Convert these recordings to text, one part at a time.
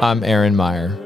I'm Aaron Meyer,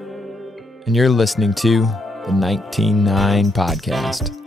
and you're listening to the 199 Podcast.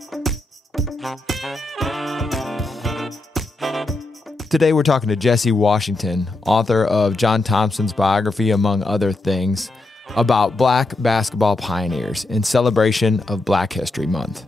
Today, we're talking to Jesse Washington, author of John Thompson's biography, among other things, about black basketball pioneers in celebration of Black History Month.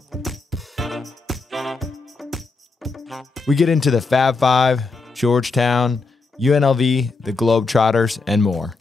We get into the Fab Five, Georgetown, UNLV, the Globetrotters, and more.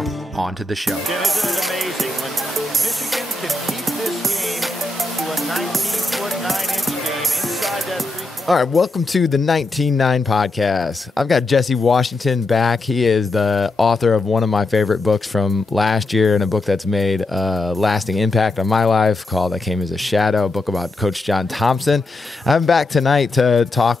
Now, on to the show. Yeah, isn't it amazing when Michigan can keep this game to a 19-foot, 9-inch game inside that three-point All right, welcome to the 199 podcast. I've got Jesse Washington back. He is the author of one of my favorite books from last year and a book that's made a lasting impact on my life called I Came as a Shadow, a book about Coach John Thompson. I'm back tonight to talk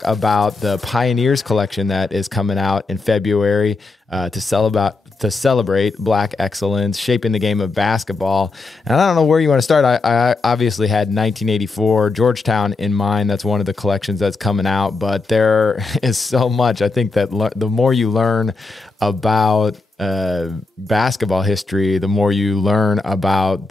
about the Pioneers collection that is coming out in February uh, to celebrate to celebrate black excellence, shaping the game of basketball. And I don't know where you want to start. I, I obviously had 1984 Georgetown in mind. That's one of the collections that's coming out, but there is so much. I think that le- the more you learn about uh, basketball history, the more you learn about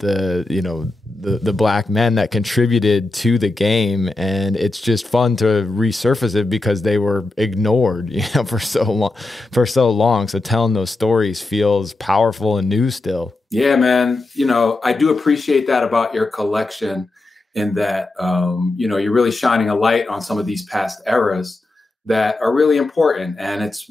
the you know the the black men that contributed to the game, and it's just fun to resurface it because they were ignored, you know, for so long, for so long. So telling those stories feels powerful and new still. Yeah, man. You know, I do appreciate that about your collection in that, um, you know, you're really shining a light on some of these past eras that are really important. And it's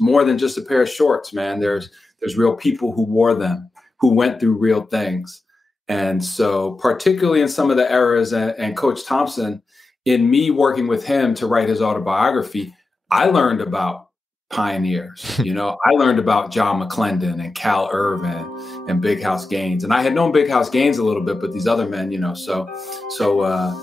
more than just a pair of shorts, man. There's there's real people who wore them, who went through real things. And so, particularly in some of the eras and, and Coach Thompson, in me working with him to write his autobiography, I learned about pioneers. you know, I learned about John McClendon and Cal Irvin and Big House Gaines. And I had known Big House Gaines a little bit, but these other men, you know, so so uh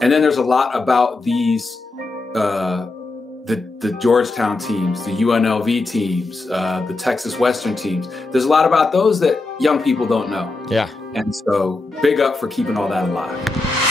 and then there's a lot about these uh the, the Georgetown teams, the UNLV teams, uh, the Texas Western teams. There's a lot about those that young people don't know. Yeah. And so, big up for keeping all that alive.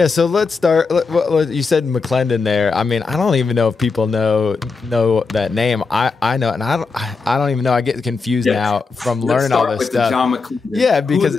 Yeah, so let's start. let- what- what- You said McClendon there. I mean, I don't even know if people know know that name. I, I know, and I don't. I don't even know. I get confused Yes. now from learning all this stuff. John McClendon. Yeah, because-.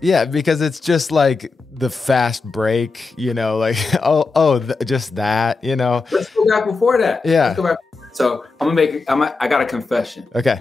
Yeah, because it's just like the fast break. You know, like oh oh, th- just that. You know. Let's go back before that. Yeah. Let's go back. So I'm gonna make. I'm. A, I got a confession. Okay.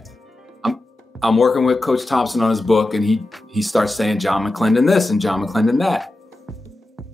I'm working with Coach Thompson on his book, and he he starts saying John McClendon this and John McClendon that,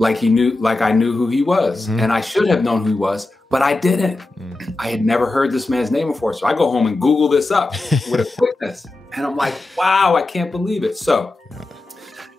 like he knew, like I knew who he was, Mhm. and I should have known who he was, but I didn't. Mm. I had never heard this man's name before, so I go home and Google this up with a quickness, and I'm like, wow, I can't believe it. So,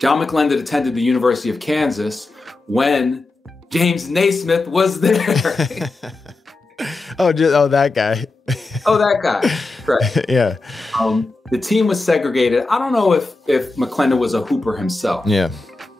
John McClendon attended the University of Kansas when James Naismith was there. oh, just oh that guy. oh, that guy, right? yeah. Um, the team was segregated. I don't know if if McClendon was a hooper himself, Yeah.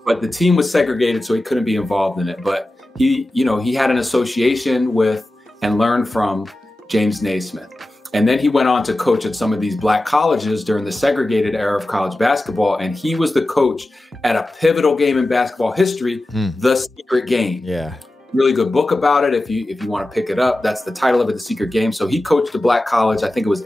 But the team was segregated, so he couldn't be involved in it. But he, you know, he had an association with and learned from James Naismith. And then he went on to coach at some of these black colleges during the segregated era of college basketball. And he was the coach at a pivotal game in basketball history, Mm. The Secret Game Yeah. really good book about it if you if you want to pick it up that's the title of it the secret game so he coached a black college i think it was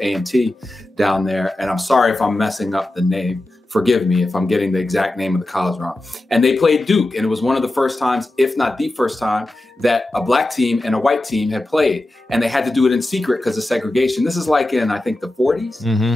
a&t down there and i'm sorry if i'm messing up the name forgive me if i'm getting the exact name of the college wrong and they played duke and it was one of the first times if not the first time that a black team and a white team had played and they had to do it in secret because of segregation this is like in i think the 40s Mm-hmm.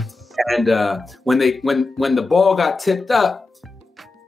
and uh, when they when when the ball got tipped up,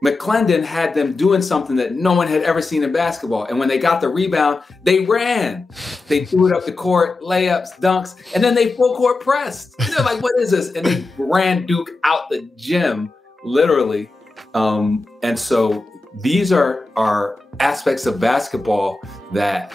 McClendon had them doing something that no one had ever seen in basketball. And when they got the rebound, they ran. They threw it up the court, layups, dunks, and then they full court pressed. They're like, "What is this?" And they ran Duke out the gym, literally. Um, and so these are are aspects of basketball that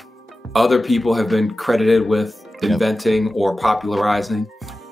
other people have been credited with Yep. inventing or popularizing.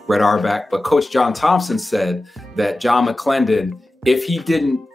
Red Auerbach, but Coach John Thompson said that John McClendon, if he didn't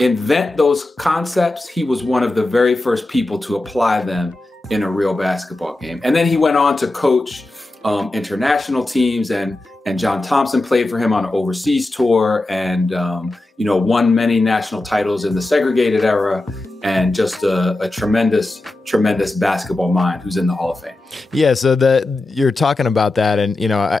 invent those concepts, he was one of the very first people to apply them in a real basketball game. And then he went on to coach um, international teams, and and John Thompson played for him on an overseas tour, and um, you know won many national titles in the segregated era, and just a, a, tremendous, tremendous basketball mind who's in the Hall of Fame. Yeah, so that you're talking about that, and you know, I,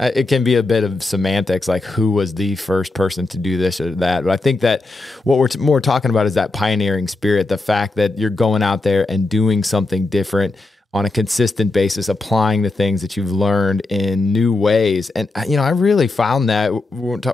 I, it can be a bit of semantics, like who was the first person to do this or that. But I think that what we're more talking about is that pioneering spirit, the fact that you're going out there and doing something different on a consistent basis, applying the things that you've learned in new ways. And, uh, you know, I really found that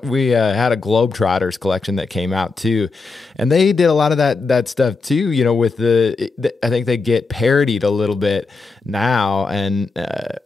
we uh, had a Globetrotters collection that came out too. And they did a lot of that, that stuff too, you know, with the, I think they get parodied a little bit now. And, uh,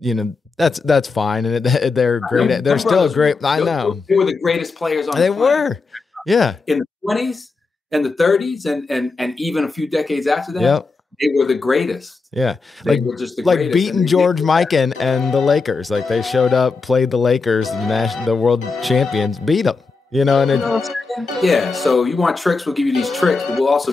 you know, that's that's fine, and they're great. They're still great. I know they were the greatest players on. They the were, yeah, in the twenties and the thirties, and and and even a few decades after that. Yep they were the greatest. Yeah, they like just like greatest. beating George Mikan and the Lakers. Like they showed up, played the Lakers, the national, the world champions, beat them. You know, and it, yeah. So you want tricks? We'll give you these tricks, but we'll also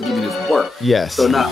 give you this work. Yes. So now.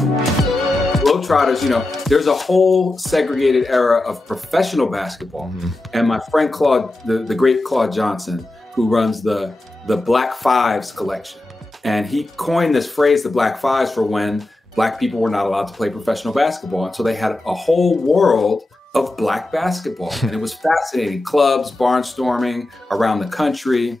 Trotters, you know, there's a whole segregated era of professional basketball. Mm-hmm. And my friend Claude, the, the great Claude Johnson, who runs the the Black Fives collection. And he coined this phrase, the Black Fives, for when black people were not allowed to play professional basketball. And so they had a whole world of black basketball. and it was fascinating. Clubs, barnstorming around the country.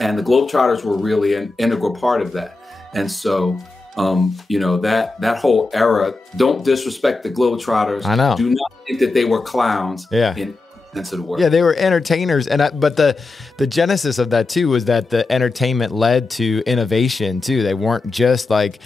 And the Globetrotters were really an integral part of that. And so um, you know that that whole era. Don't disrespect the Globetrotters. I know. Do not think that they were clowns. Yeah. In sense of the word. Yeah, they were entertainers, and I, but the the genesis of that too was that the entertainment led to innovation too. They weren't just like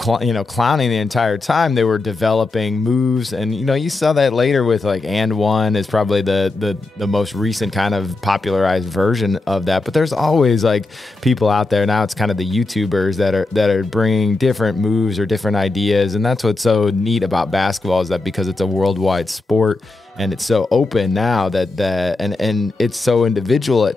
cl- you know clowning the entire time they were developing moves. And you know you saw that later with like and one is probably the the the most recent kind of popularized version of that. But there's always like people out there now it's kind of the youtubers that are that are bringing different moves or different ideas. And that's what's so neat about basketball is that because it's a worldwide sport and it's so open now that that and and it's so individual at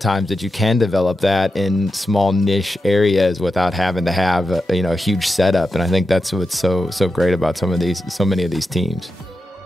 times that you can develop that in small niche areas without having to have a, you know a huge setup and I think that's what's so so great about some of these so many of these teams.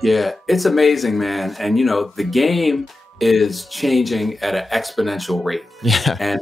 Yeah, it's amazing, man. And you know, the game is changing at an exponential rate. Yeah. And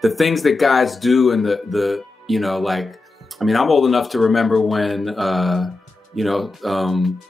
the things that guys do and the the you know like I mean, I'm old enough to remember when uh you know um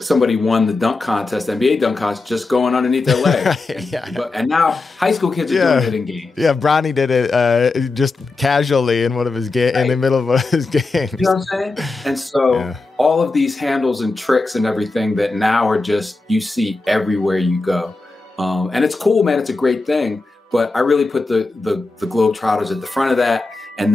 somebody won the dunk contest, NBA dunk contest, just going underneath their leg. yeah. But, and now high school kids are yeah. doing it in games. Yeah, Bronny did it uh, just casually in one of his games, right. in the middle of one of his games. You know what I'm saying? And so yeah. all of these handles and tricks and everything that now are just you see everywhere you go. Um, and it's cool, man. It's a great thing. But I really put the the the Globetrotters at the front of that. And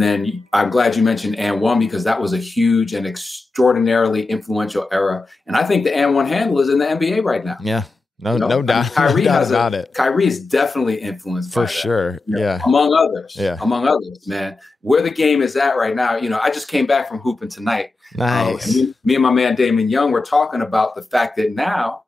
then I'm glad you mentioned and one because that was a huge and extraordinarily influential era. And I think the and one handle is in the NBA right now. Yeah. No, you know? no doubt. I mean, Kyrie no doubt about a, it. Kyrie is definitely influenced for sure. You know, yeah, among others. Yeah, among others, man. Where the game is at right now. You know, I just came back from hooping tonight. Um, nice. and me, me and my man Damon Young were talking about the fact that now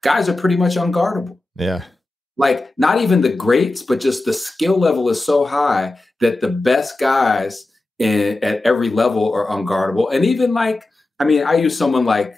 guys are pretty much unguardable. Yeah like not even the greats, but just the skill level is so high that the best guys in, at every level are unguardable. And even like, I mean, I use someone like,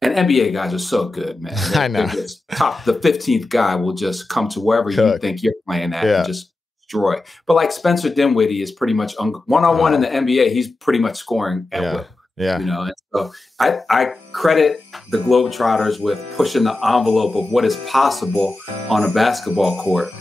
and NBA guys are so good, man. They're, I know. top the 15th guy will just come to wherever you think you're playing at yeah. and just destroy. But like Spencer Dinwiddie is pretty much one on one in the NBA. He's pretty much scoring at yeah. will. Yeah. You know, and so I, I credit the Globetrotters with pushing the envelope of what is possible on a basketball court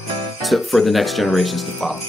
to, for the next generations to follow.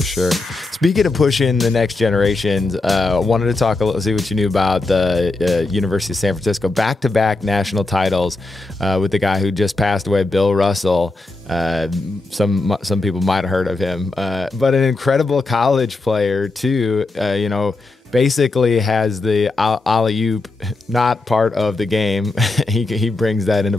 For sure. Speaking of pushing the next generations, uh, wanted to talk a little, see what you knew about the uh, University of San Francisco back to back national titles uh, with the guy who just passed away, Bill Russell. Uh, some some people might have heard of him, uh, but an incredible college player too. Uh, you know, basically has the alley oop not part of the game. he, he brings that into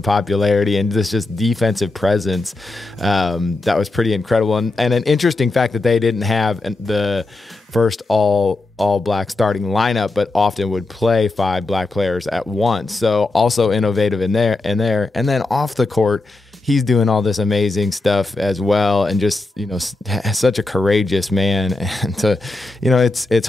popularity and this just defensive presence um, that was pretty incredible. And, and, an interesting fact that they didn't have the first all all black starting lineup, but often would play five black players at once. So also innovative in there and there. And then off the court, he's doing all this amazing stuff as well and just you know such a courageous man. And to you know it's it's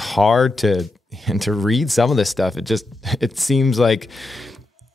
hard to and to read some of this stuff. It just it seems like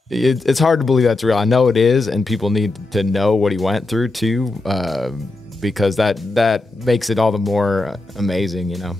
it, it's hard to believe that's real. I know it is and people need to know what he went through too uh, because that that makes it all the more amazing you know?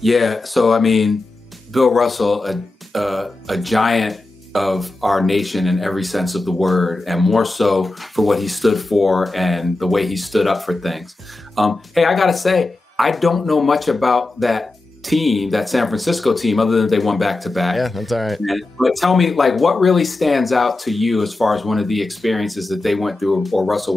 Yeah so i mean bill russell a, a, a giant of our nation in every sense of the word, and more so for what he stood for and the way he stood up for things. Um, hey, I got to say, I don't know much about that team, that San Francisco team, other than they won back to back. Yeah, that's all right. But tell me, like, what really stands out to you as far as one of the experiences that they went through or Russell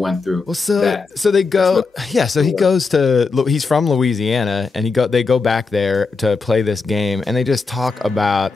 went through? Well, so that, so they go, yeah. So he goes to he's from Louisiana, and he go they go back there to play this game, and they just talk about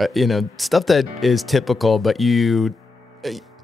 uh, you know, stuff that is typical, but you,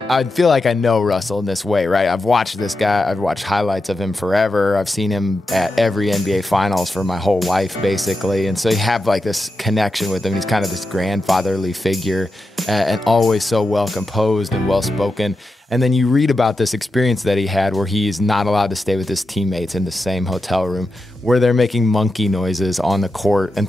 I feel like I know Russell in this way, right? I've watched this guy, I've watched highlights of him forever. I've seen him at every NBA finals for my whole life, basically. And so you have like this connection with him. He's kind of this grandfatherly figure uh, and always so well composed and well spoken. And then you read about this experience that he had where he's not allowed to stay with his teammates in the same hotel room, where they're making monkey noises on the court and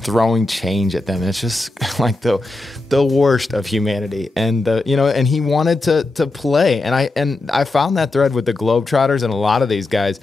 throwing change at them. It's just like the the worst of humanity. And the you know, and he wanted to to play. And I and I found that thread with the Globetrotters and a lot of these guys.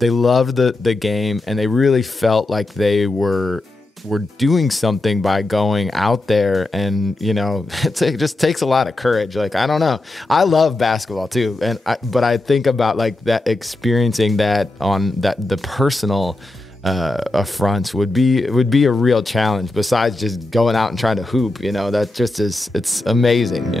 They loved the the game and they really felt like they were we're doing something by going out there and you know it just takes a lot of courage like i don't know. I love basketball too and I, but i think about like that experiencing that on that the personal uh, would be would be a real challenge besides just going out and trying to hoop you know that just is it's amazing you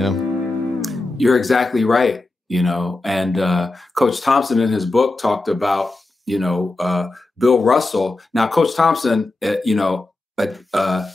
know? You're exactly right you know and uh, coach thompson in his book talked about you know uh, bill russell. Now coach thompson uh, you know a, uh,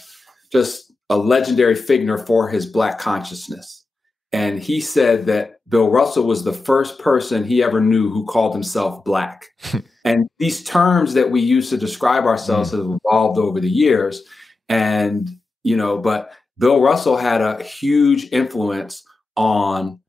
just a legendary figure for his black consciousness. And he said that Bill Russell was the first person he ever knew who called himself black. and these terms that we use to describe ourselves mm. have evolved over the years. And, you know, but Bill Russell had a huge influence on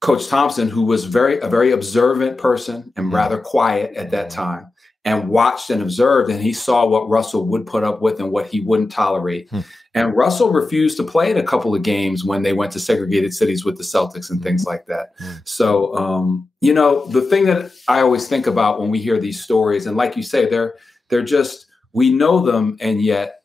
Coach Thompson, who was very a very observant person and mm. rather quiet at that time and watched and observed and he saw what Russell would put up with and what he wouldn't tolerate. Hmm. And Russell refused to play in a couple of games when they went to segregated cities with the Celtics and things hmm. like that. Hmm. So, um, you know, the thing that I always think about when we hear these stories, and like you say, they're they're just we know them, and yet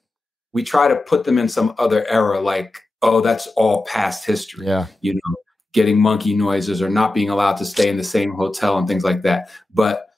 we try to put them in some other era, like oh, that's all past history. Yeah, you know, getting monkey noises or not being allowed to stay in the same hotel and things like that. But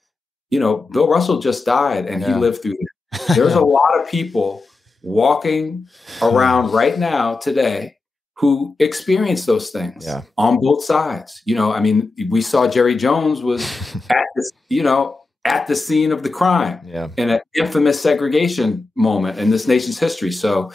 you know, Bill Russell just died and yeah. he lived through it. There's a lot of people walking around right now today who experience those things yeah. on both sides. You know, I mean, we saw Jerry Jones was at this, you know, at the scene of the crime yeah. in an infamous segregation moment in this nation's history. So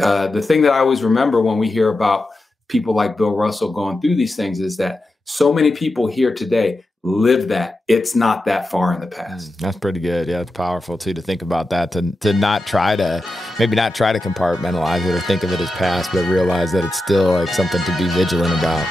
uh, the thing that I always remember when we hear about people like Bill Russell going through these things is that so many people here today live that. It's not that far in the past. mm, that's pretty good. Yeah it's powerful too to think about that to, to not try to maybe not try to compartmentalize it or think of it as past but realize that it's still like something to be vigilant about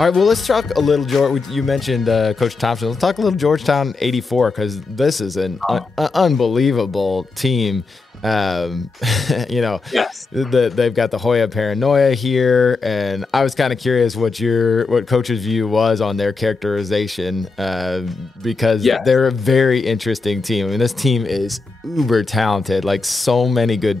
All right, well, let's talk a little, George. You mentioned uh, Coach Thompson. Let's talk a little Georgetown 84 because this is an un- unbelievable team. Um, you know, yes. the, they've got the Hoya paranoia here. And I was kind of curious what your, what coach's view was on their characterization uh, because yes. they're a very interesting team. I mean, this team is uber talented, like so many good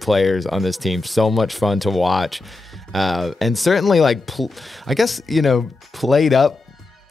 players on this team, so much fun to watch. Uh, and certainly, like, pl- I guess, you know, played up.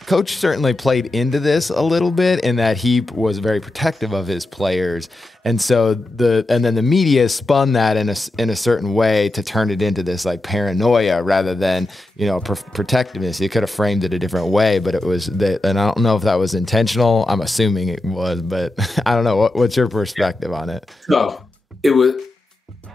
Coach certainly played into this a little bit in that he was very protective of his players, and so the and then the media spun that in a in a certain way to turn it into this like paranoia rather than you know pr- protectiveness. You could have framed it a different way, but it was that, and I don't know if that was intentional. I'm assuming it was, but I don't know. What, what's your perspective on it? So it was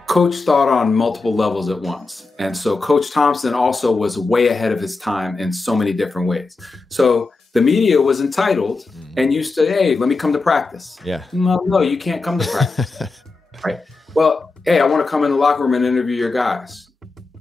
Coach thought on multiple levels at once. And so Coach Thompson also was way ahead of his time in so many different ways. So the media was entitled mm. and used to, hey, let me come to practice. Yeah. No, no, you can't come to practice. right. Well, hey, I want to come in the locker room and interview your guys.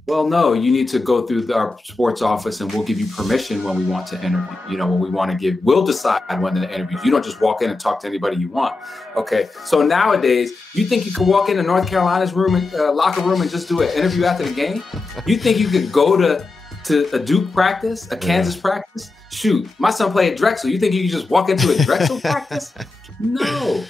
Well, no, you need to go through the, our sports office and we'll give you permission when we want to interview. You know, when we want to give, we'll decide when to interview. You don't just walk in and talk to anybody you want. Okay. So nowadays, you think you can walk into North Carolina's room, uh, locker room, and just do an interview after the game? You think you could go to to a Duke practice, a Kansas yeah. practice? Shoot, my son played at Drexel. You think you can just walk into a Drexel practice? No.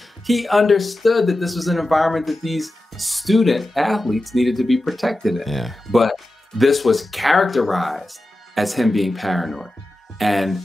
He understood that this was an environment that these student athletes needed to be protected in. Yeah. But this was characterized as him being paranoid. And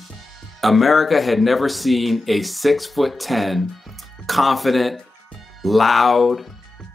America had never seen a six foot 10, confident, loud,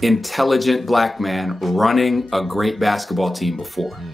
intelligent black man running a great basketball team before. Mm.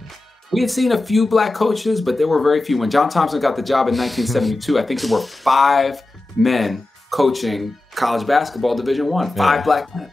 We had seen a few black coaches, but there were very few. When John Thompson got the job in 1972, I think there were five men coaching college basketball Division One, five yeah. black men.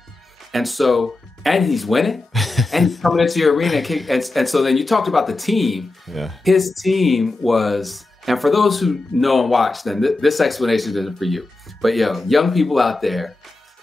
And so, and he's winning, and he's coming into your arena. And, and, and so then you talked about the team. Yeah. His team was, and for those who know and watch, then th- this explanation isn't for you. But yo, young people out there,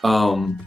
um,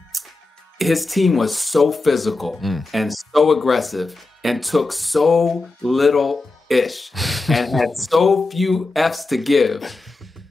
his team was so physical mm. and so aggressive and took so little ish and had so few F's to give,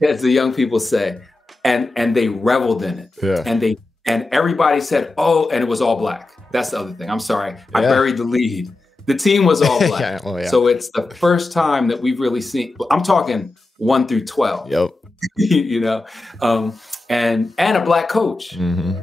as the young people say. And and they reveled in it. Yeah. And they and everybody said, "Oh," and it was all black. That's the other thing. I'm sorry, yeah. I buried the lead. The team was all black. yeah, well, yeah. So it's the first time that we've really seen. I'm talking one through twelve. Yep. you know, um, and and a black coach. Mm-hmm.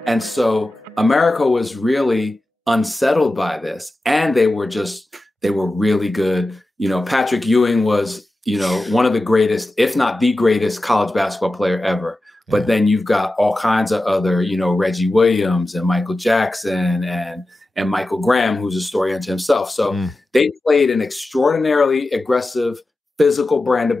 And so America was really unsettled by this, and they were just they were really good. You know, Patrick Ewing was you know one of the greatest, if not the greatest, college basketball player ever. But then you've got all kinds of other, you know, Reggie Williams and Michael Jackson and and Michael Graham, who's a story unto himself. So mm. they played an extraordinarily aggressive, physical brand of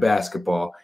basketball.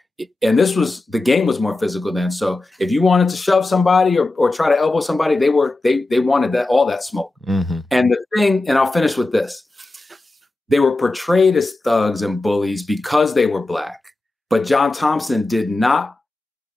And this was the game was more physical then. So if you wanted to shove somebody or, or try to elbow somebody, they were they they wanted that all that smoke. Mm-hmm. And the thing, and I'll finish with this. They were portrayed as thugs and bullies because they were black. But John Thompson did not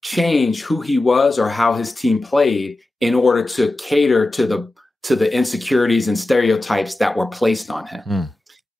change who he was or how his team played in order to cater to the to the insecurities and stereotypes that were placed on him. Mm.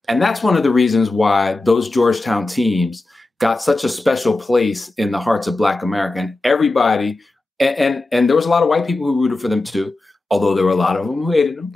And that's one of the reasons why those Georgetown teams got such a special place in the hearts of Black America. And everybody, and, and, and there was a lot of white people who rooted for them too, although there were a lot of them who hated them.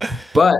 but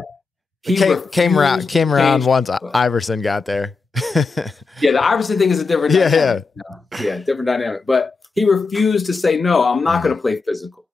he came, came around came around once Iverson got there. yeah, the Iverson thing is a different yeah, dynamic. yeah, yeah, different dynamic. But he refused to say no. I'm not going to mm. play physical.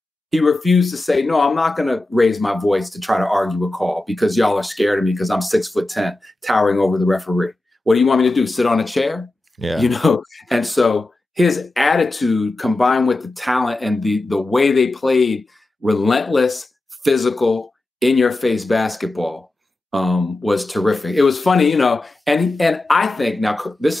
He refused to say no. I'm not going to raise my voice to try to argue a call because y'all are scared of me because I'm six foot ten, towering over the referee. What do you want me to do? Sit on a chair? Yeah, you know. And so his attitude combined with the talent and the the way they played relentless, physical, in your face basketball um, was terrific. It was funny, you know, and and I think now this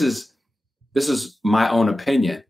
is this is my own opinion.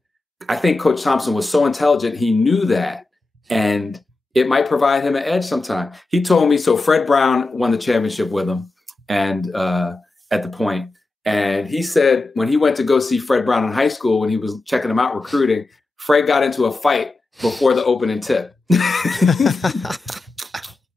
I think Coach Thompson was so intelligent; he knew that, and it might provide him an edge sometime. He told me so. Fred Brown won the championship with him, and uh, at the point, and he said when he went to go see Fred Brown in high school when he was checking him out recruiting, Fred got into a fight before the opening tip.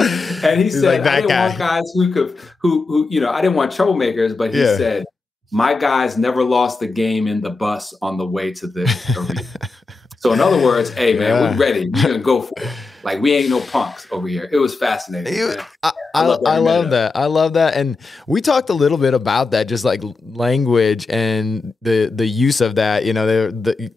and he said, like I didn't guy. want guys who could, who, who, you know, I didn't want troublemakers, but he yeah. said, my guys never lost the game in the bus on the way to the arena. so in other words, hey man, yeah. we're ready. We're gonna go for it. Like we ain't no punks over here. It was fascinating. It, I, I, I, love, I love that. I love that. And we talked a little bit about that, just like language and the the use of that. You know, they're the,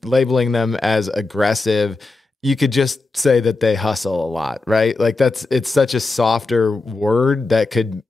labeling them as aggressive you could just say that they hustle a lot, right? Like that's it's such a softer word that could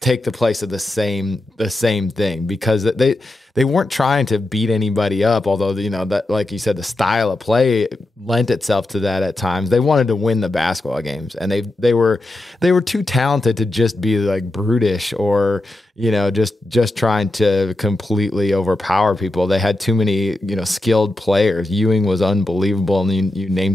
take the place of the same the same thing because they they weren't trying to beat anybody up. Although you know that, like you said, the style of play lent itself to that at times. They wanted to win the basketball games, and they they were they were too talented to just be like brutish or you know just just trying to completely overpower people. They had too many you know skilled players. Ewing was unbelievable, and you, you name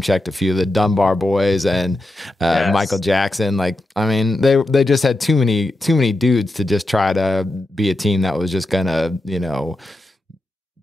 checked a few of the Dunbar boys and uh, Yes. Michael Jackson. Like I mean, they they just had too many too many dudes to just try to be a team that was just gonna you know.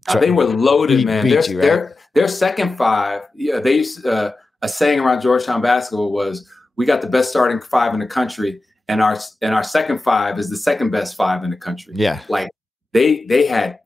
Uh, they were loaded, beat- man. beat Their, you, right? their their second five, yeah, they used uh, a saying around Georgetown basketball was, "We got the best starting five in the country, and our and our second five is the second best five in the country." Yeah, Like they they had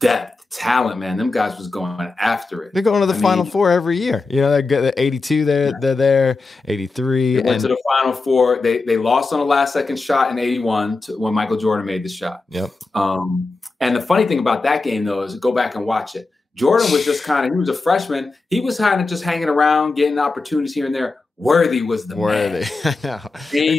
depth, talent, man. Them guys was going after it. they're going to the I Final mean- Four every year. You know, they're good. They're 82, they're they're there. 83, They went and to the Final Four. They they lost on the last second shot in '81 to, when Michael Jordan made the shot. yep, Um, and the funny thing about that game, though, is go back and watch it. Jordan was just kind of, he was a freshman. He was kind of just hanging around, getting opportunities here and there. Worthy was the worthy, man. I know. James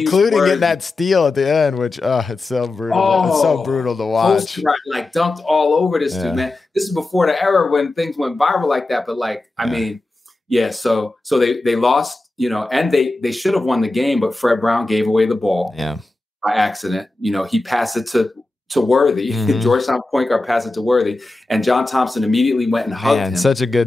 including Worthy. getting that steal at the end, which oh, it's so brutal. it's so Oh, brutal to watch. Right, like dunked all over this Yeah. dude, man. This is before the era when things went viral like that. But like, I Yeah. mean, yeah. So so they they lost, you know, and they they should have won the game, but Fred Brown gave away the ball. Yeah, by accident. You know, he passed it to to Worthy. Mhm. Georgetown point guard passed it to Worthy, and John Thompson immediately went and hugged man, him. such a good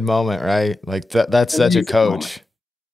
moment, right? Like that. That's such a coach. moment.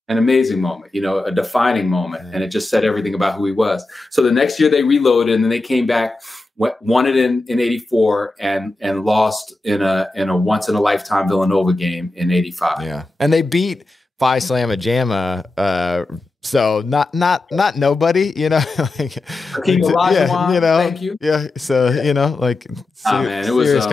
An amazing moment, you know, a defining moment, Yeah. and it just said everything about who he was. So the next year they reloaded, and then they came back, went, won it in in '84, and and lost in a in a once in a lifetime Villanova game in '85. Yeah, and they beat Phi Slamma Jamma. Uh, so not not not nobody, you know. like, Hakeem yeah, Olajuwon, you know. thank you. Yeah, so you know, like ser- man, it was, serious um,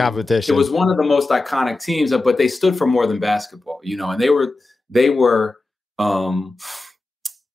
competition. It was one of the most iconic teams, but they stood for more than basketball, you know, and they were they were um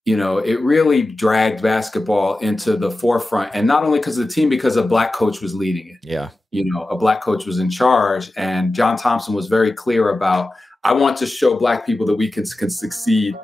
you know, it really dragged basketball into the forefront and not only because of the team because a black coach was leading it. yeah, You know, a black coach was in charge and John Thompson was very clear about I want to show black people that we can, can succeed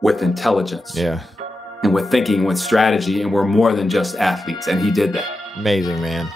with intelligence yeah, and with thinking with strategy and we're more than just athletes and he did that. amazing man.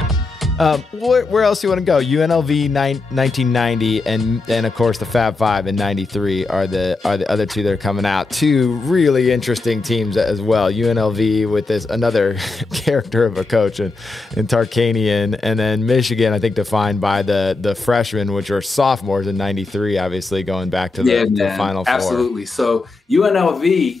Um, where, where else do you want to go? UNLV nine, 1990 and and of course the Fab Five in '93 are the are the other two that are coming out. Two really interesting teams as well. UNLV with this another character of a coach and in Tarkanian, and then Michigan I think defined by the the freshmen, which are sophomores in '93, obviously going back to the, the man, Final Four. Absolutely. So UNLV,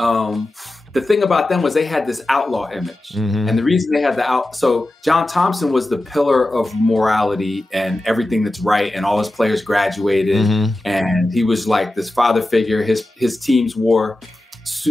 um, the thing about them was they had this outlaw image, Mhm. and the reason they had the out. So John Thompson was the pillar of morality and everything that's right, and all his players graduated, Mhm. and he was like this father figure. His his teams wore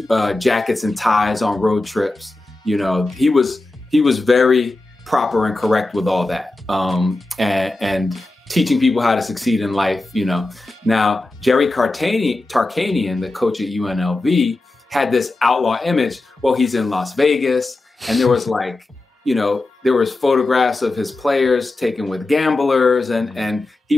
uh, jackets and ties on road trips. You know, he was he was very proper and correct with all that, um, and, and teaching people how to succeed in life. You know, now Jerry Cartani- Tarkanian, the coach at UNLV, had this outlaw image. Well, he's in Las Vegas, and there was like, you know, there was photographs of his players taken with gamblers, and and he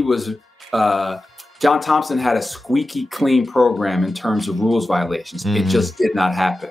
was. Uh, John Thompson had a squeaky clean program in terms of rules violations. It Mhm. just did not happen.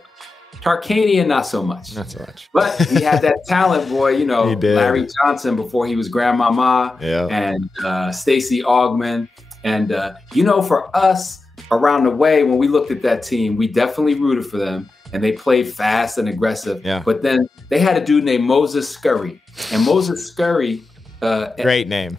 Tarkanian, not so much. Not so much. But he had that talent, boy. You know, Larry Johnson before he was Grandmama, Yeah. and uh, Stacey Augmon. And uh, you know, for us around the way, when we looked at that team, we definitely rooted for them, and they played fast and aggressive. Yeah. But then they had a dude named Moses Scurry, and Moses Scurry. Uh, Great name.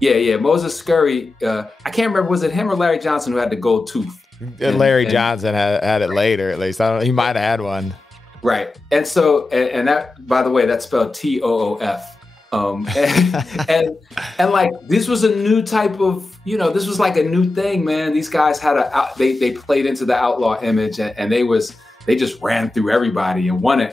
yeah, yeah, Moses Scurry. Uh, I can't remember was it him or Larry Johnson who had the gold tooth? And Larry and- Johnson had, had it later, at least. I don't. He might have had one. Right. And so, and, and that, by the way, that's spelled T O O F. Um, and, and and like this was a new type of, you know, this was like a new thing, man. These guys had a, they they played into the outlaw image, and, and they was they just ran through everybody and won it.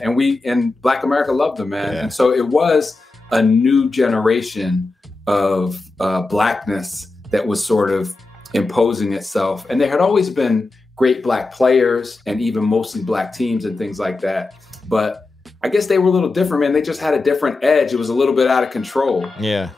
And we and Black America loved them, man. Yeah. And so it was a new generation of uh, blackness that was sort of imposing itself. And there had always been great black players and even mostly black teams and things like that. But I guess they were a little different, man. They just had a different edge. It was a little bit out of control. Yeah.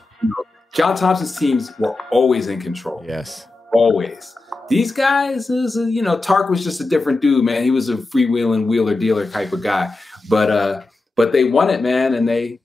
John Thompson's teams were always in control, Yes. always. these guys, is you know, Tark was just a different dude, man. He was a freewheeling wheeler dealer type of guy. But uh, but they won it, man, and they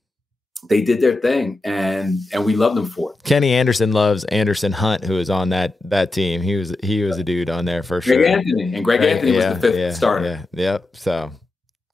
they did their thing, and and we loved them for it. Kenny Anderson loves Anderson Hunt, who was on that that team. He was he was a dude on there for Greg sure. Anthony and Greg Anthony yeah, was the fifth yeah, starter. Yeah, yep. So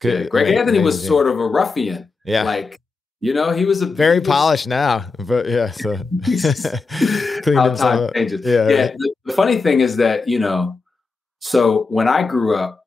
Yeah, Greg great, Anthony was sort of a ruffian. yeah Like, you know, he was a very was- polished now, but yeah. So cleaned how time up. changes. Yeah, Yeah. right. The, the funny thing is that, you know, so when I grew up,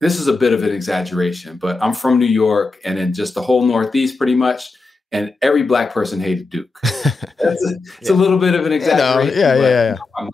this is a bit of an exaggeration, but I'm from New York and in just the whole Northeast pretty much. And every black person hated Duke. That's a, it's a little bit of an exaggeration. yeah, yeah, yeah.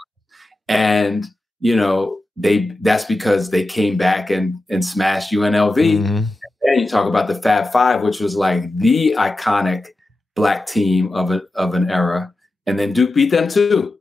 and you know, they that's because they came back and and smashed UNLV. Mhm. And you talk about the Fab Five, which was like the iconic black team of a, of an era, and then Duke beat them too.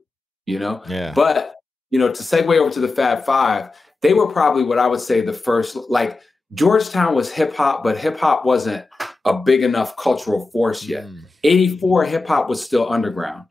You know, Yeah. but you know, to segue over to the Fab Five, they were probably what I would say the first. Like Georgetown was hip hop, but hip hop wasn't a big enough cultural force yet. Mm. 84 hip hop was still underground.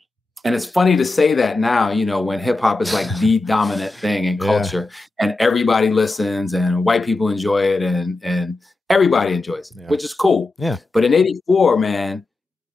And it's funny to say that now, you know, when hip hop is like the dominant thing in Yeah. culture and everybody listens and white people enjoy it and and everybody enjoys it, Yeah. which is cool. Yeah. But in 84, man,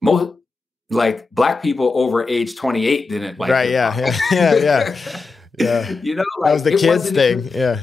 most like black people over age 28 didn't like Right, hip yeah, yeah, yeah, yeah. you know, That was the kids thing. Yeah.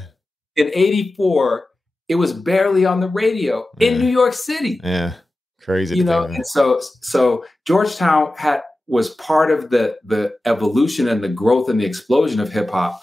in 84, it was barely on the radio in New York City Yeah. Crazy. you know and so so georgetown had was part of the the evolution and the growth and the explosion of hip hop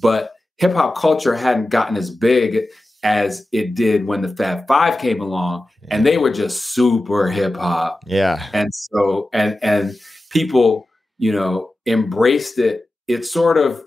but hip hop culture hadn't gotten as big as it did when the fab five came along about. and they were just super hip hop Yeah. and so and and people you know embraced it it sort of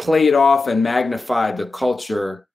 played off and magnified the culture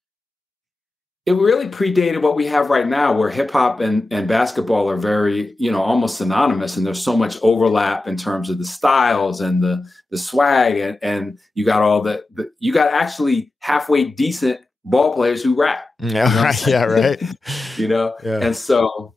it really predated what we have right now where hip hop and, and basketball are very you know almost synonymous and there's so much overlap in terms of the styles and the the swag and and you got all the, the you got actually halfway decent ball players who rap Yeah. know? Right. Yeah. Right. you know Yeah. and so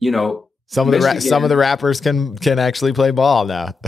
you know Some of the ra- some of the rappers can can actually play ball now.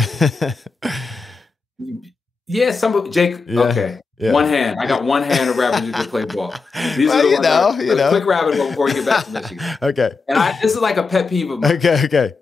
Yeah, some Jake. Yeah, Okay, yeah. one hand. I got one hand of rappers who can play ball. These Well, are the you ones know, you know. Quick rabbit hole before we get back to Michigan. okay. And I, this is like a pet peeve of mine Okay. Okay.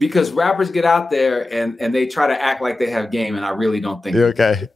because rappers get out there and and they try to act like they have game, and I really don't think You okay?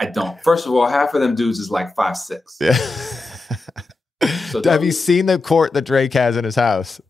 I don't. First of all, half of them dudes is like five six. Yeah. So Have you seen the court that Drake has in his house?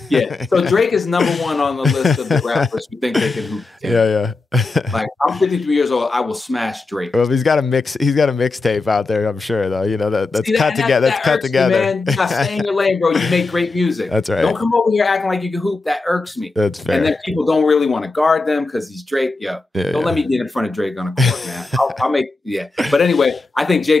Yeah. So Drake is number one on the list of the rappers who think they can hoop. yeah, yeah. Like I'm 53 years old. I will smash Drake. well, he's got a mix. He's got a mixtape out there. I'm sure, though. You know that that's See, cut that- together. that That's cut irks me, together. man. Now stay in your lane, bro. You make great music. That's right. Don't come over here acting like you can hoop. That irks me. That's fair. And then people don't really want to guard them because he's Drake. Yo, yeah, don't yeah. let me get in front of Drake on a court, man. I'll, I'll make yeah. But anyway, I think J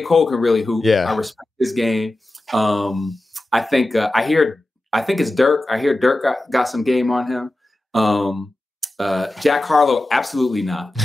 Cole can really hoop. Yeah. I respect his game. Um, I think uh, I hear. I think it's Dirk. I hear Dirk got, got some game on him. Um, uh, Jack Harlow, absolutely not.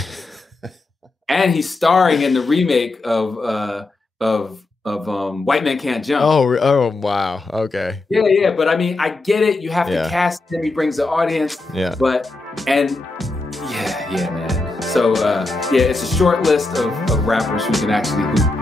and he's starring in the remake of uh, of of um, White Man Can't Jump. Oh, oh, wow. Okay. Yeah, yeah, but I mean, I get it. You have Yeah. to cast him. He brings the audience, Yeah. but and yeah, yeah, man. So uh, yeah, it's a short list of, of rappers who can actually hoop.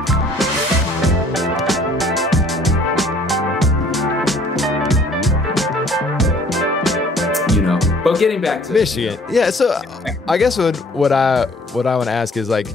But getting back to Michigan. Yeah. So I guess what what I what I want to ask is like,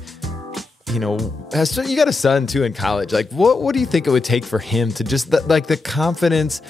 you know, you got a son too in college. Like, what what do you think it would take for him to just the, like the confidence?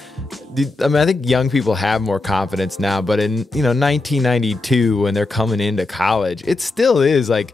I mean, I think young people have more confidence now, but in you know 1992 when they're coming into college, it still is like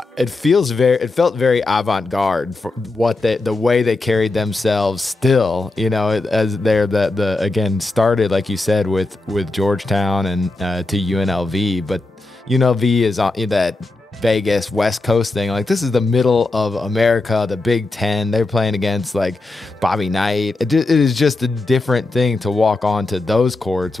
it feels very it felt very avant-garde for what they the way they carried themselves still you know as they're the the again started like you said with with georgetown and uh, to unlv but unlv is on that Vegas West Coast thing. Like this is the middle of America, the Big Ten. They're playing against like Bobby Knight. It, it is just a different thing to walk onto those courts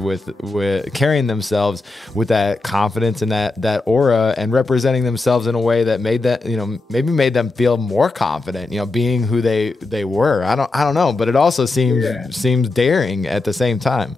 with with carrying themselves with that confidence and that that aura and representing themselves in a way that made that you know maybe made them feel more confident. You know, being who they they were. I don't I don't know, but it also seems Yeah. seems daring at the same time.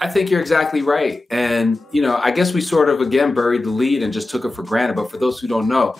I think you're exactly right. And, you know, I guess we sort of, again, buried the lead and just took it for granted. But for those who don't know,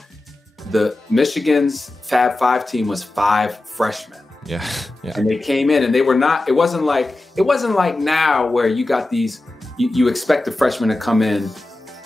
the Michigan's Fab Five team was five freshmen. Yeah. Yeah. And they came in and they were not, it wasn't like, it wasn't like now where you got these, you, you expect the freshmen to come in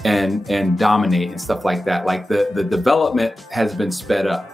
and and dominate and stuff like that. Like the the development has been sped up.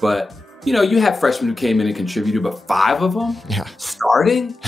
But you know, you have freshmen who came in and contributed, but five of them Yeah. starting,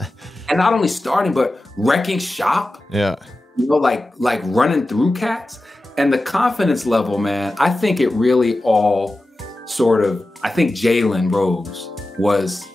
and not only starting, but wrecking shop. Yeah. You know, like like running through cats, and the confidence level, man. I think it really all sort of. I think Jalen Rose was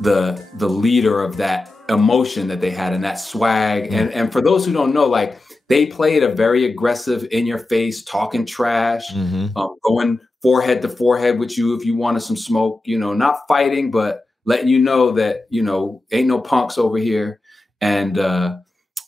the the leader of that emotion that they had and that swag. And and for those who don't know, like they played a very aggressive, in your face, talking trash, hmm um, going forehead to forehead with you if you wanted some smoke. You know, not fighting, but letting you know that you know ain't no punks over here. And uh,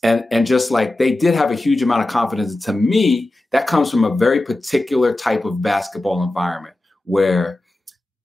and and just like they did have a huge amount of confidence. And to me, that comes from a very particular type of basketball environment where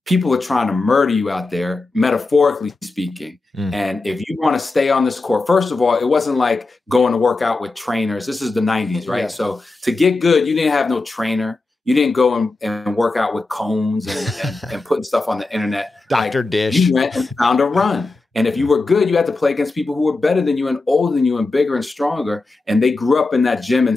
people are trying to murder you out there, metaphorically speaking. Mm. And if you want to stay on this court, first of all, it wasn't like going to work out with trainers. This is the 90s, right? Yeah. So to get good, you didn't have no trainer. You didn't go and, and work out with cones and, and, and putting stuff on the internet. Dr. Dish. You went and found a run. And if you were good, you had to play against people who were better than you and older than you and bigger and stronger. And they grew up in that gym in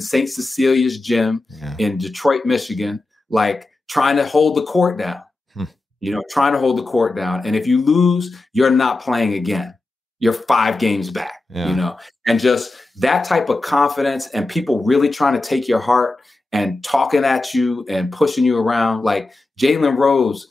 St. Cecilia's gym Yeah. in Detroit, Michigan, like trying to hold the court down. Hmm. You know, trying to hold the court down. And if you lose, you're not playing again. You're five games back. Yeah. You know, and just that type of confidence and people really trying to take your heart and talking at you and pushing you around. Like Jalen Rose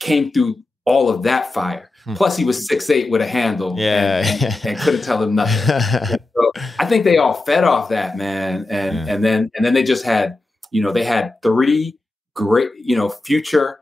came through all of that fire. Hmm. Plus, he was six eight with a handle. Yeah. and, and- and couldn't tell him nothing. So I think they all fed off that, man. And Yeah. and then and then they just had, you know, they had three great, you know, future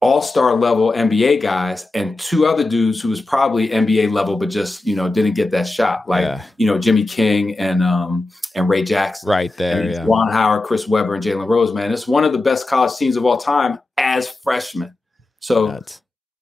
all-star level NBA guys and two other dudes who was probably NBA level, but just, you know, didn't get that shot. Like, Yeah. you know, Jimmy King and um and Ray Jackson. right there. And Yeah. Juwan Howard, Chris Webber, and Jalen Rose, man. It's one of the best college teams of all time as freshmen. So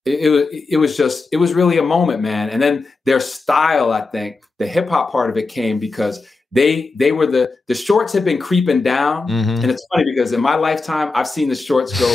it, it, it was just it was really a moment man and then their style i think the hip hop part of it came because they they were the the shorts had been creeping down Mhm. and it's funny because in my lifetime i've seen the shorts go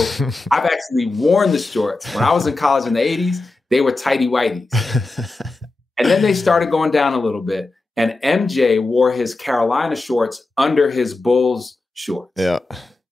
i've actually worn the shorts when i was in college in the 80s they were tighty whities and then they started going down a little bit and mj wore his carolina shorts under his bulls shorts yeah.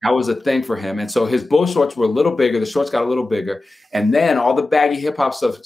that was a thing for him. And so his bull shorts were a little bigger. The shorts got a little bigger. And then all the baggy hip hop stuff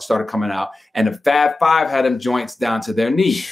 started coming out. And the Fab Five had them joints down to their knees,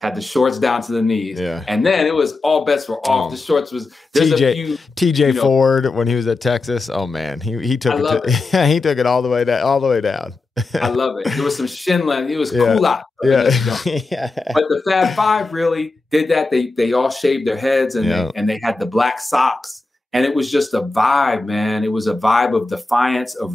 had the shorts down to the knees. Yeah. And then it was all bets were off. Oh. The shorts was, there's TJ a few. TJ You know- Ford when he was at Texas. Oh man, he he took I it. To, he took it all the way down. All the way down. I love it. There was some Shinland. It was Yeah. cool out. Yeah. yeah. But the Fab Five really did that. They they all shaved their heads and Yeah. they, and they had the black socks. And it was just a vibe, man. It was a vibe of defiance, of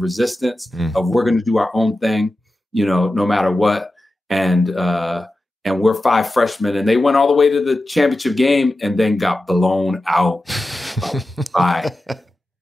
resistance, Mm. of we're going to do our own thing, you know, no matter what. And uh, and we're five freshmen, and they went all the way to the championship game, and then got blown out by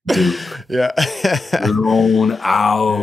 Duke. Yeah. Blown out.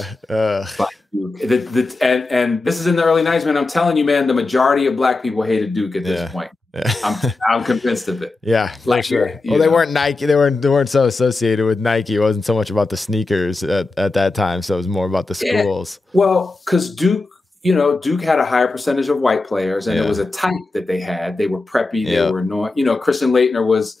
yeah. Uh, by Duke. The, the, and, and this is in the early 90s, man. I'm telling you, man, the majority of black people hated Duke at this Yeah. point. yeah. I'm, I'm convinced of it. Yeah, Like, sure. Well, they weren't Nike. They weren't. They weren't so associated with Nike. It wasn't so much about the sneakers at, at that time. So it was more about the Yeah. schools. Well, because Duke, you know, Duke had a higher percentage of white players, and Yeah. it was a type that they had. They were preppy. They Yeah. were no, you know, Christian Laettner was,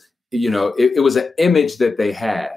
you know, it, it was an image that they had,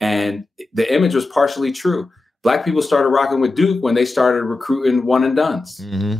and the image was partially true. Black people started rocking with Duke when they started recruiting one and dones. hmm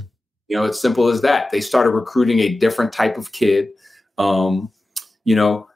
You know, it's simple as that. They started recruiting a different type of kid. Um, you know,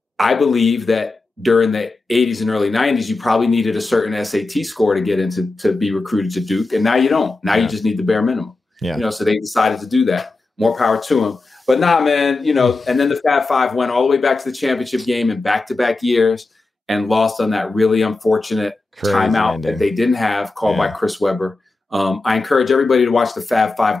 I believe that during the 80s and early 90s, you probably needed a certain SAT score to get into to be recruited to Duke, and now you don't. Now Yeah. you just need the bare minimum. Yeah. You know, so they decided to do that. More power to them. But nah, man, you know, and then the Fab Five went all the way back to the championship game in back-to-back years and lost on that really unfortunate Crazy timeout ending. that they didn't have called by Chris Webber. Um, I encourage everybody to watch the Fab Five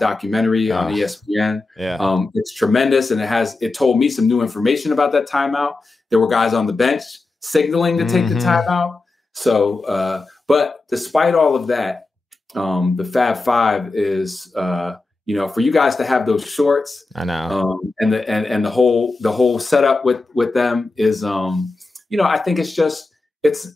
documentary on Oh. ESPN. Yeah. Um, it's tremendous, and it has it told me some new information about that timeout. There were guys on the bench signaling to take Mhm. the timeout. So, uh, but despite all of that, um, the Fab Five is uh, you know for you guys to have those shorts I know. um, and the and, and the whole the whole setup with with them is um, you know, I think it's just it's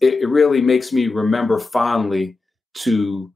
it really makes me remember fondly to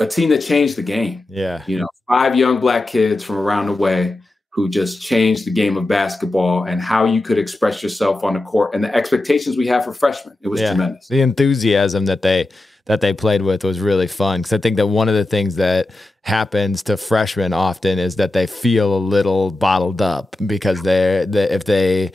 a team that changed the game. Yeah. You know, five young black kids from around the way who just changed the game of basketball and how you could express yourself on the court and the expectations we have for freshmen. It was yeah. tremendous. The enthusiasm that they that they played with was really fun because I think that one of the things that happens to freshmen often is that they feel a little bottled up because they're they, if they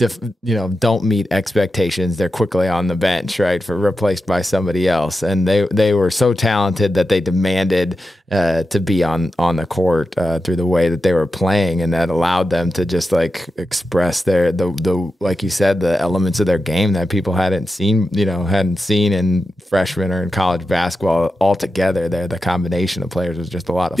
def, you know don't meet expectations they're quickly on the bench right for replaced by somebody else and they they were so talented that they demanded uh, to be on on the court uh, through the way that they were playing and that allowed them to just like express their the the like you said the elements of their game that people hadn't seen you know hadn't seen in freshman or in college basketball altogether there the combination of players was just a lot of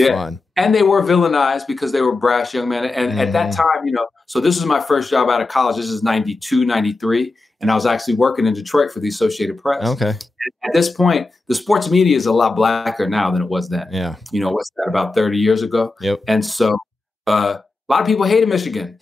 yeah. fun and they were villainized because they were brash young men. And mm-hmm. at that mm-hmm. time, you know, so this was my first job out of college. This is 92, 93. And I was actually working in Detroit for the Associated Press. Okay. And at this point, the sports media is a lot blacker now than it was then. Yeah. You know, what's that, about 30 years ago? Yep. And so uh, a lot of people hated Michigan.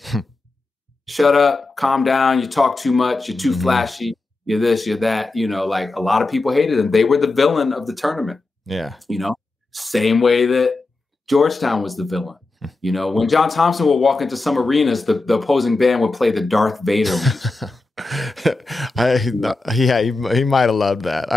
Shut up, calm down, you talk too much, you're too mm-hmm. flashy, you're this, you're that. You know, like a lot of people hated them. They were the villain of the tournament. Yeah. You know, same way that Georgetown was the villain. You know, when John Thompson would walk into some arenas, the, the opposing band would play the Darth Vader music. I, yeah, he, he might have loved that.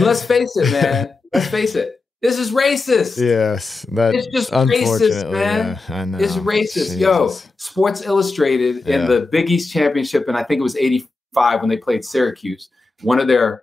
Let's face it, man. Let's face it. This is racist. Yes, that it's just racist, man. Yeah, I know. It's racist. Jesus. Yo, Sports Illustrated yeah. in the Big East Championship, and I think it was '85 when they played Syracuse. One of their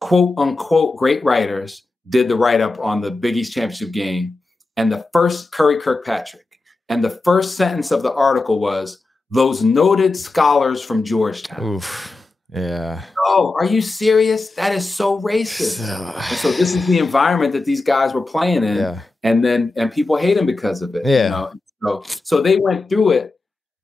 quote unquote great writers did the write up on the Big East Championship game, and the first Curry Kirkpatrick, and the first sentence of the article was those noted scholars from Georgetown. Oof. Yeah. Oh, are you serious? That is so racist. So, so this is the environment that these guys were playing in, yeah. and then and people hate them because of it. Yeah. You know? So so they went through it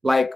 like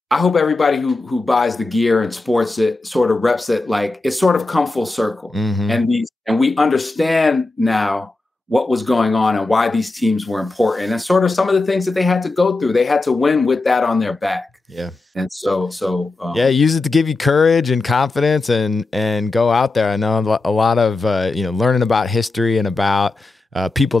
I hope everybody who who buys the gear and sports it sort of reps it like it's sort of come full circle. Mm-hmm. And these and we understand now what was going on and why these teams were important and sort of some of the things that they had to go through. They had to win with that on their back. Yeah. And so so um, Yeah, use it to give you courage and confidence and and go out there. I know a lot of uh, you know learning about history and about uh, people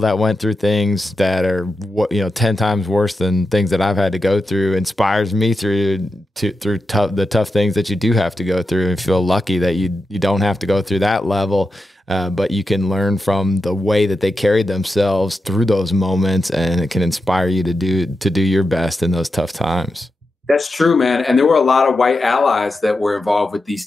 that went through things that are what you know ten times worse than things that I've had to go through inspires me through to, through tough the tough things that you do have to go through and feel lucky that you you don't have to go through that level. Uh, but you can learn from the way that they carried themselves through those moments, and it can inspire you to do to do your best in those tough times. That's true, man. And there were a lot of white allies that were involved with these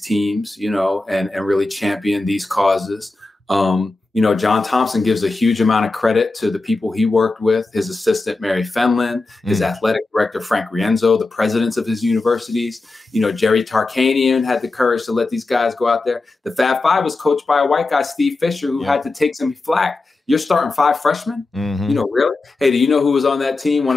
teams, you know, and and really championed these causes. Um, you know, John Thompson gives a huge amount of credit to the people he worked with, his assistant, Mary Fenlon, his mm. athletic director, Frank Rienzo, the presidents of his universities. You know, Jerry Tarkanian had the courage to let these guys go out there. The Fab Five was coached by a white guy, Steve Fisher, who yeah. had to take some flack. You're starting five freshmen? Mm-hmm. You know, really? Hey, do you know who was on that team? One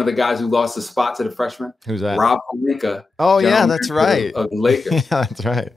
of the guys who lost the spot to the freshman? Who's that? Rob Pelinka. Oh, yeah, that's right. Of, of the Lakers. yeah, that's right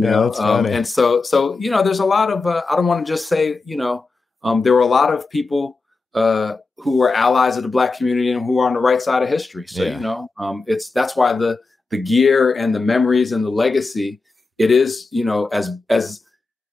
you yeah, know um, and so so you know there's a lot of uh, i don't want to just say you know um, there were a lot of people uh, who were allies of the black community and who are on the right side of history. So yeah. you know um, it's that's why the the gear and the memories and the legacy it is you know as as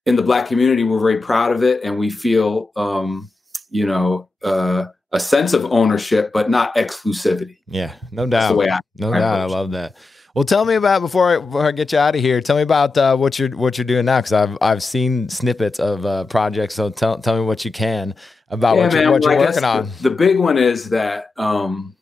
in the black community we're very proud of it and we feel um, you know uh, a sense of ownership but not exclusivity. Yeah no doubt. I, no doubt. I love that well, tell me about before I, before I get you out of here. Tell me about uh, what you're what you're doing now because I've I've seen snippets of uh, projects. So tell tell me what you can about yeah, what, man, you're, what you're working on. The, the, big one is that um,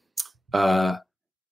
uh,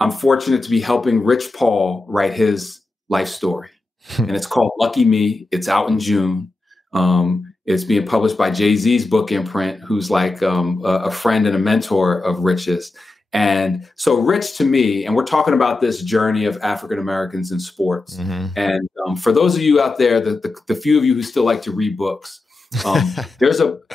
I'm fortunate to be helping Rich Paul write his life story, and it's called Lucky Me. It's out in June. Um, it's being published by Jay Z's book imprint, who's like um, a, a, friend and a mentor of Rich's. And so, Rich to me, and we're talking about this journey of African Americans in sports. Mm-hmm. And um, for those of you out there, the, the, the, few of you who still like to read books, um, there's a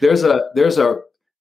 there's a there's a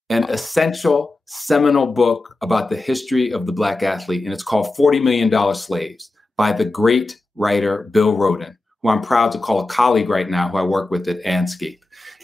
an essential seminal book about the history of the black athlete, and it's called Forty Million Dollar Slaves by the great writer Bill Rhoden, who I'm proud to call a colleague right now, who I work with at Andscape.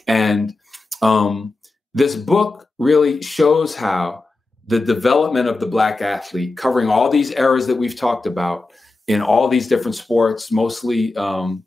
And um, this book really shows how the development of the black athlete, covering all these eras that we've talked about, in all these different sports, mostly um,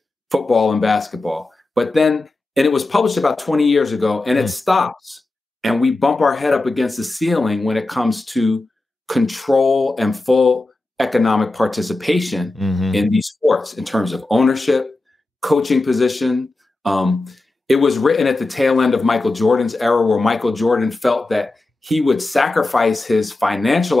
football and basketball. But then, and it was published about 20 years ago, and it mm. stops. And we bump our head up against the ceiling when it comes to control and full economic participation mm-hmm. in these sports in terms of ownership, coaching position. Um, it was written at the tail end of Michael Jordan's era, where Michael Jordan felt that he would sacrifice his financial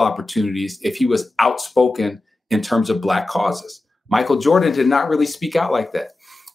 opportunities if he was outspoken in terms of Black causes. Michael Jordan did not really speak out like that.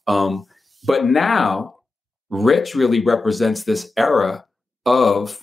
Um, but now, Rich really represents this era of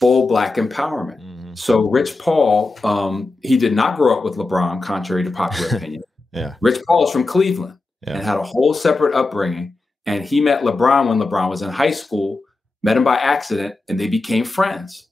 full Black empowerment. Mm-hmm. So, Rich Paul, um, he did not grow up with LeBron, contrary to popular opinion. yeah. Rich Paul is from Cleveland yeah. and had a whole separate upbringing. And he met LeBron when LeBron was in high school, met him by accident, and they became friends.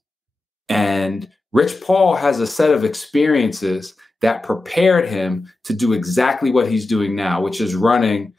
And Rich Paul has a set of experiences that prepared him to do exactly what he's doing now, which is running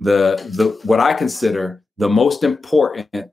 the the what I consider the most important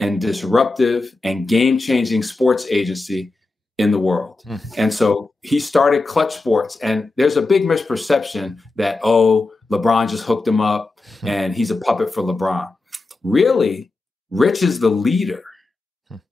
and disruptive and game-changing sports agency in the world. Mm. And so he started Klutch Sports and there's a big misperception that oh, LeBron just hooked him up mm. and he's a puppet for LeBron. Really, Rich is the leader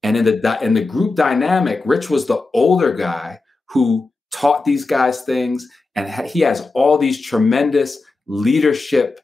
and in the in the group dynamic, Rich was the older guy who taught these guys things, and he has all these tremendous leadership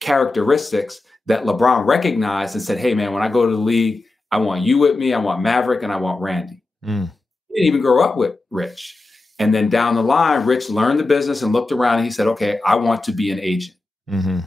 characteristics that LeBron recognized and said, "Hey, man, when I go to the league, I want you with me. I want Maverick, and I want Randy." Mm. He didn't even grow up with Rich, and then down the line, Rich learned the business and looked around, and he said, "Okay, I want to be an agent." Mm-hmm.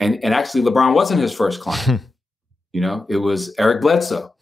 And and actually, LeBron wasn't his first client. you know, it was Eric Bledsoe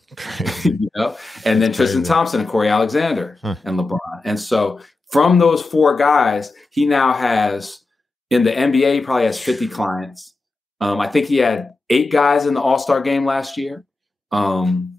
you know, and then Tristan Thompson and Corey Alexander huh. and LeBron. And so from those four guys, he now has in the NBA, he probably has 50 clients. Um, I think he had eight guys in the All Star game last year. Um,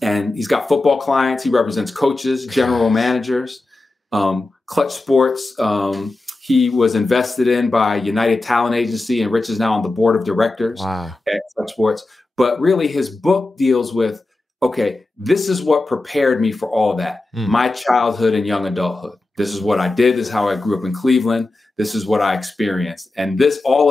and he's got football clients. He represents coaches, general managers, um, Klutch Sports. Um, he was invested in by United Talent Agency, and Rich is now on the board of directors wow. at Klutch Sports. But really, his book deals with okay, this is what prepared me for all that. Mm. My childhood and young adulthood. This is what I did. This is how I grew up in Cleveland. This is what I experienced. And this, all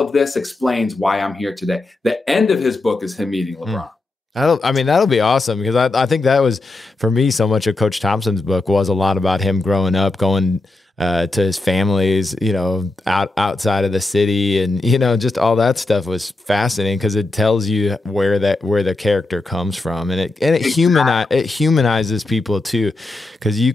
of this explains why I'm here today. The end of his book is him meeting hmm. LeBron. Mm. I don't. I mean, that'll be awesome because I, I think that was for me so much of Coach Thompson's book was a lot about him growing up, going uh, to his families, you know, out outside of the city, and you know, just all that stuff was fascinating because it tells you where that where the character comes from, and it and it humanize it humanizes people too, because you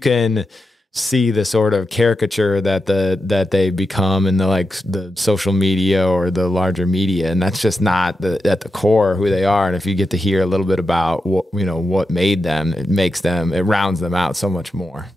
can see the sort of caricature that the that they become in the like the social media or the larger media and that's just not the at the core who they are. And if you get to hear a little bit about what you know what made them it makes them it rounds them out so much more.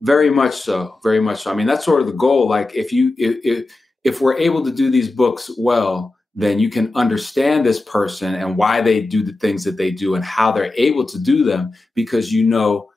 Very much so. Very much so. I mean that's sort of the goal. Like if you if if we're able to do these books well then you can understand this person and why they do the things that they do and how they're able to do them because you know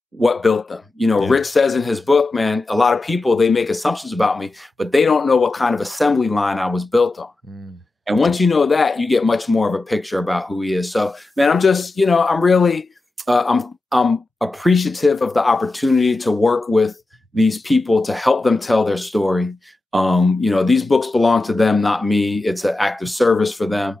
what built them. You know, yeah. Rich says in his book, man, a lot of people they make assumptions about me, but they don't know what kind of assembly line I was built on. Mm. And once you know that, you get much more of a picture about who he is. So, man, I'm just, you know, I'm really, uh, I'm, I'm appreciative of the opportunity to work with these people to help them tell their story. Um, you know, these books belong to them, not me. It's an act of service for them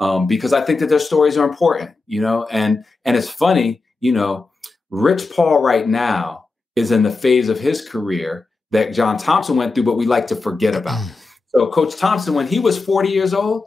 um, because I think that their stories are important. You know, and and it's funny, you know Rich Paul right now is in the phase of his career that John Thompson went through, but we like to forget about. Mm. So Coach Thompson, when he was 40 years old,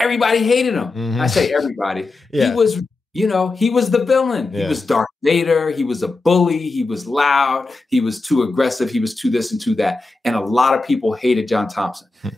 everybody hated him. Mm-hmm. I say everybody. Yeah. He was, you know, he was the villain. Yeah. He was Darth Vader. He was a bully. He was loud. He was too aggressive. He was too this and too that. And a lot of people hated John Thompson. Hmm.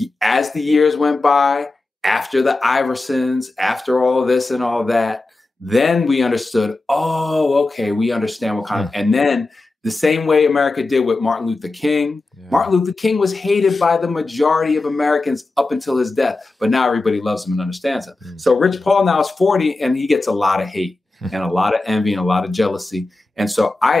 As the years went by, after the Iversons, after all of this and all that, then we understood, oh, okay, we understand what kind of, hmm. and then the same way America did with Martin Luther King. Yeah. Martin Luther King was hated by the majority of Americans up until his death, but now everybody loves him and understands him. Mm. So Rich Paul now is 40 and he gets a lot of hate hmm. and a lot of envy and a lot of jealousy. And so I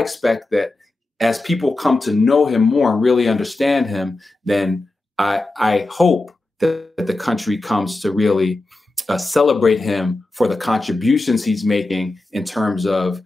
expect that as people come to know him more and really understand him, then I, I hope that, that the country comes to really uh, celebrate him for the contributions he's making in terms of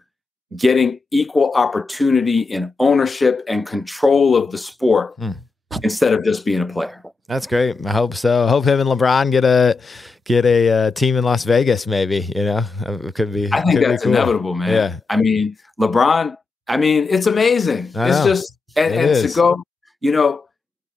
getting equal opportunity in ownership and control of the sport mm. instead of just being a player. That's great. I hope so. I hope him and LeBron get a get a uh, team in Las Vegas. Maybe you know it could be. I think that's cool. inevitable, man. Yeah. I mean, LeBron. I mean, it's amazing. I it's know. just and, It and to go, you know,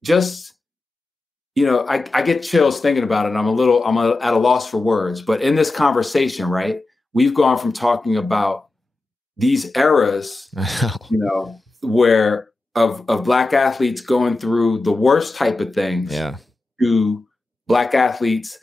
just you know, I, I get chills thinking about it. And I'm a little, I'm a, at a loss for words. But in this conversation, right, we've gone from talking about these eras you know, where of of black athletes going through the worst type of things yeah. to black athletes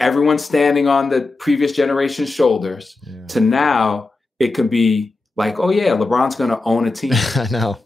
everyone standing on the previous generation's shoulders yeah. to now it can be like oh yeah lebron's going to own a team I know.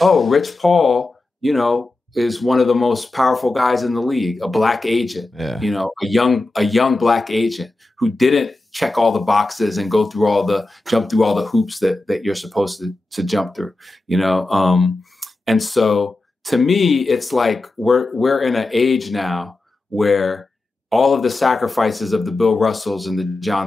oh rich paul you know is one of the most powerful guys in the league a black agent Yeah. you know a young a young black agent who didn't check all the boxes and go through all the jump through all the hoops that that you're supposed to to jump through you know um and so to me it's like we're we're in an age now where all of the sacrifices of the Bill Russells and the John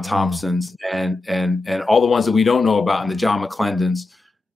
Thompsons and and and all the ones that we don't know about and the John McClendons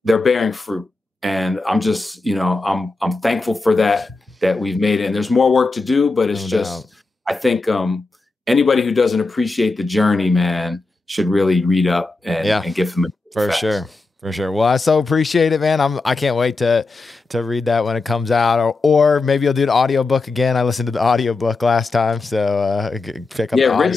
they're bearing fruit and I'm just you know I'm I'm thankful for that that we've made it and there's more work to do but it's No just doubt. I think um, anybody who doesn't appreciate the journey, man, should really read up and, Yeah. and give them for facts. sure. For sure. Well, I so appreciate it, man. I'm I can't wait to to read that when it comes out, or or maybe you'll do an audiobook again. I listened to the audiobook last time, so uh, pick up. Yeah, Rich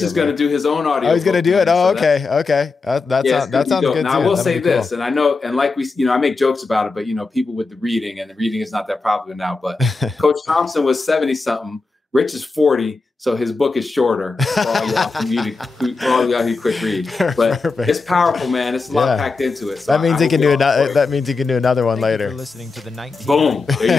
is going to do his own audio. Oh, he's gonna do it. Oh, so that- okay, okay. That that, Yeah, sound, that sounds dope. good. Now, I will That'd say be cool. this, and I know, and like we, you know, I make jokes about it, but you know, people with the reading and the reading is not that popular now. But Coach Thompson was seventy something. Rich is forty, so his book is shorter. For all y'all who for all y'all who quick read, but Perfect. it's powerful, man. It's a lot Yeah. packed into it. So That means I he can do y'all another. That means he can do another one Thank you later. for listening to the 19. Boom. There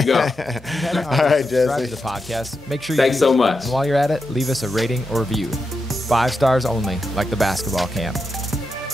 you go. Head All right, subscribe Jesse. to the podcast. Make sure you Thanks so that. much. And while you're at it, leave us a rating or review. Five stars only, like the basketball camp.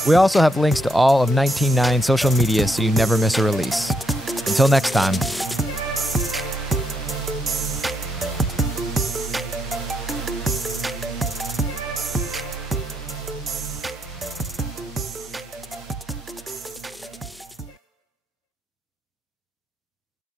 We also have links to all of 199 social media so you never miss a release. Until next time,